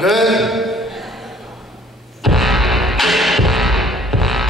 Good?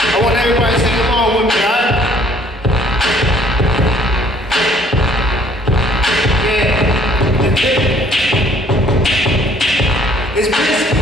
I want everybody to sing along with me, alright? Yeah. It's big.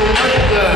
Your worker.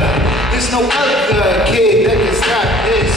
There's no other kid that can stop this.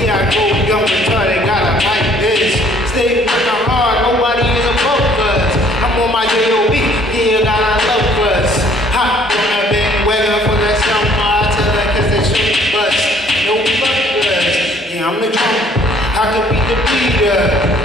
Yeah, I go young retarded, gotta like this. Stay working hard, nobody is above us. I'm on my J.O.B. Yeah, God, I love us. Hot on that bandwagon for that summer. I tell her cause they shoot bus. No fuckers. Yeah, I'm the drummer. I could be the leader.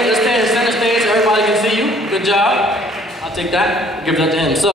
Let's stay in center stage everybody can see you. Good job. I'll take that. Give that to him. So.